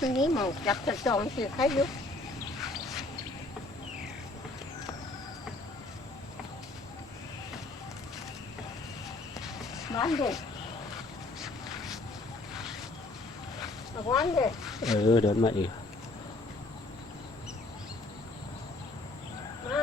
ทีนี้หมองจับจะจองสิใครอยุบ้านเด็กบ้านเด็กเออเดินมาอีก มา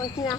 โอ้ยเนี่ย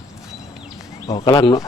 บอกกำลังเนาะ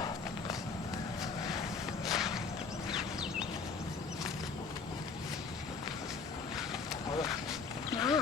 มา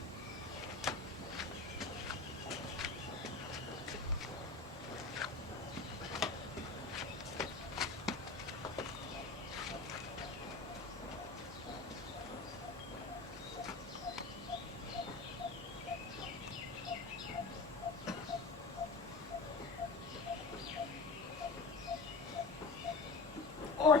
โอ้ย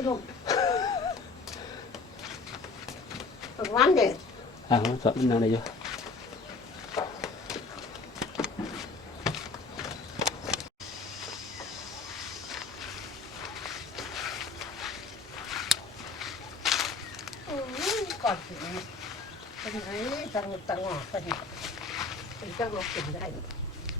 กระดูกฝึกวันเด็ก อ่างสอบ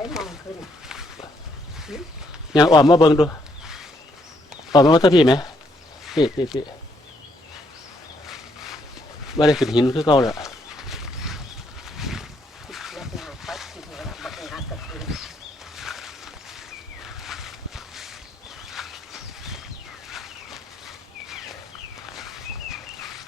มันนั่งได้อยู่อืมก่อนถึงเป็นไงจังจังหวะเป็นเป็นจังหวะถึงได้อ่านออกบ่น่ะใจมองขึ้นยังออมมาเบิ่งดูออมมาว่าถ้าพี่ไหมพี่พี่พี่ว่าได้ขึ้นหินคือเก่าแหละบักหนาปัดกินบักหนากระตุ้น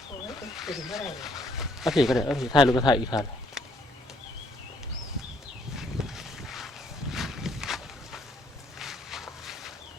โอ้ยเป็นเมื่อไหร่เอาพี่ก็ได้เอาพี่ถ่ายรูปก็ถ่ายอีกคันเ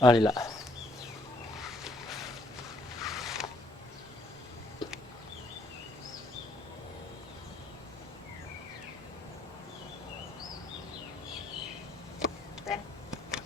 อันนี้ละ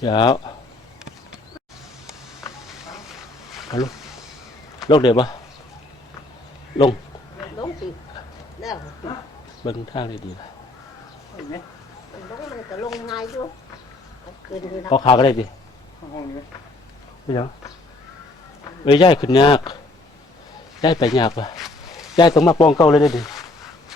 เดี๋ยวเอาลงลงเดี๋ยวปะลงลงสิแล้วเบิ่งทางได้ดีละลงมันก็ลงง่ายอยู่ขึ้นอยู่นะเอาขาก็ได้ดิ ห้องนี้ไหมไม่ยังเอ้ยย้ายขึ้นยากย้ายไปยากปะย้ายต้องมาปองเก่าเลยได้ดิ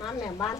มาแม่บ้าน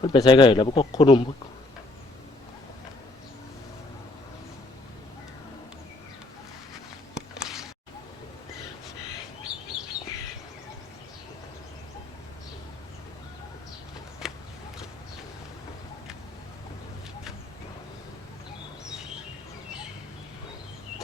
มันไปใส่กันแล้วมันก็คุนุ่ม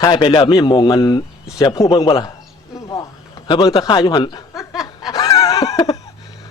ถ่ายไปแล้วมีหมองกันเสียบผู้เบิ่งบ่ล่ะอืมบ่ให้เบิ่งตะข่ายอยู่หั่น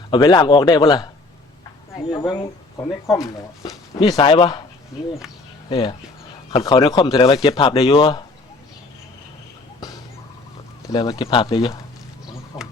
เอาไปล้างออกได้บ่ล่ะได้นี่บ่เบิ่งของในคอมเหรอมีสายบ่นี่เอ้ยคันเขาในคอมแสดงว่าเก็บภาพได้อยู่แสดงว่าเก็บภาพได้อยู่ของในคอม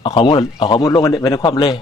เอาข้อมูลเอาข้อมูลลงไว้ในคอมเลย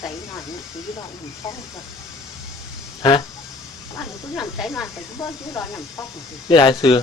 ใสหน่อยสีร้อนน้ำฟองก็ฮะบ้านนี้ก็น้ำใสหน่อยแต่ก็บ่สีร้อนน้ำฟองสิได้หลายซื้อ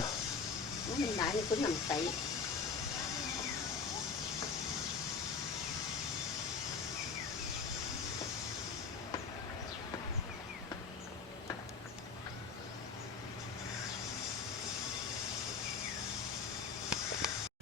มันหลายนี่ก็น้ำใส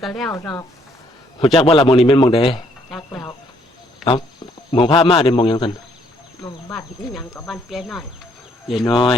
ก็แล้วดอกหูจักว่าละหมองนี้เป็นหมองใดจักแล้วเอา หมองภาพมาได้หมองหยังซั่นหมองบ้านนี่ยังกับบ้านเปียน้อยใหญ่น้อย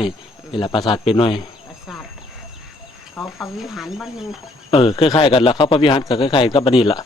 นี่ล่ะปราสาทเป็นน้อย ประสาทเขาฟังวิหารบ้านหนึงเออคล้ายๆกันละเขาพระวิหารก็คล้ายๆกับบัดนี้ล่ะ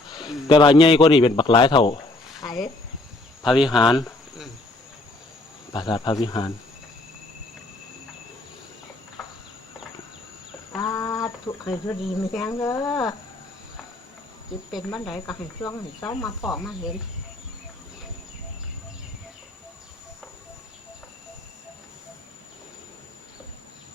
แต่ว่าใหญ่กว่านี้เป็นบักหลายเท่า ไอ้พระวิหาร อืมปราสาทพระวิหารอ่าทุกให้ทุดีมีแรงเด้อจิตเป็นบันไดก็ให้ช่วงให้เช้ามาพอมาเห็น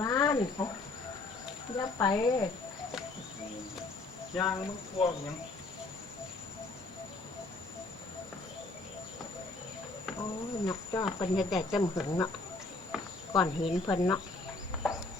ว่านอย่าไปย่างมันพวกหยังโอ้ยนักจ้าเป็นจะแต่จำหึงเนาะก่อนเห็นเพิ่นเนาะ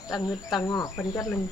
ตังงึดตังงอกเพิ่นจะมัน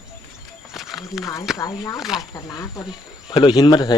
บุญหมายสายน้าวาสนาเพิ่นเพิ่นเลยหินมาแต่ไส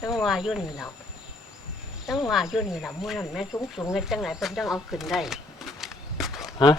ตั้งว่าอยู่นี่เนาะตั้งว่าอยู่นี่เนาะมื้อนั้นแม่สูงสูงๆเฮ็ดจังไหนเพิ่นจังเอาขึ้นได้ฮะ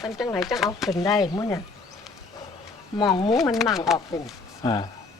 เพิ่นจังไหนจังเอาขึ้นได้มื้อน่ะมองมุ้งมันมั่งออกเป็นอ่า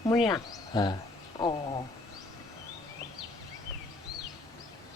มื้อเนี่ยอ่าอ๋อ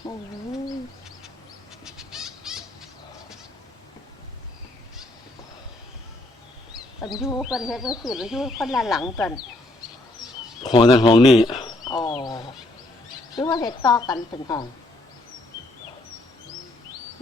โอ้ยเป็นอยูเป็นเฮ็ดก็คือเป็นอยูคนละหลังกันห้องนั้นห้องนี้อ๋อหรือว่าเฮ็ดต่อกันเป็นห้อง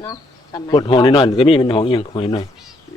เนาะ สมัยบนห้องน้อยๆก็มีเป็นห้องอีหยังห้องน้อย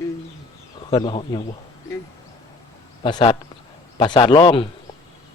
อืมๆเพิ่นว่าห้องอีหยังบ่อืม ปราสาทปราสาทร่อง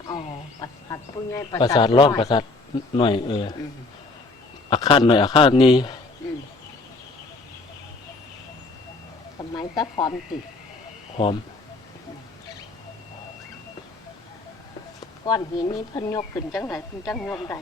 อ๋อประสาทผู้ใหญ่ปราสาทร่องน้ยปราสาทน้อยเอออืมอาคารน้อยอาคารนี้อืมสมัยตะพร้อมติหอมก้อนหินนี้เพิ่นยกขึ้นจังไหนเพิ่นจังยกได้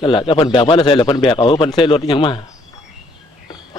นั่นล่ะแล้วเพิ่นแบกมาแต่ไสแล้วเพิ่นแบกเอาเพิ่นใส่รถอีหยังมาส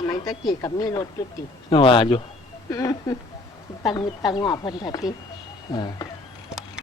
มัยตะกี้กับมีรถจุติยังว่าอยู่ ตังงึดตังงอเพิ่นแท้ติอ่า